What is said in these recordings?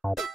Bye.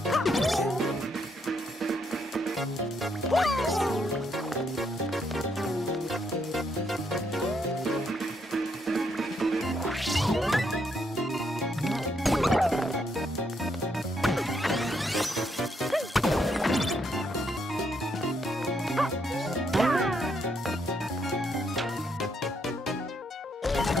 Thank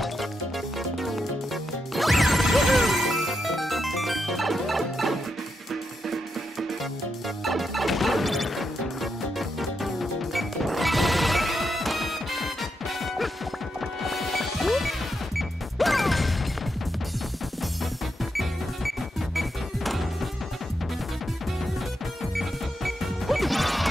you.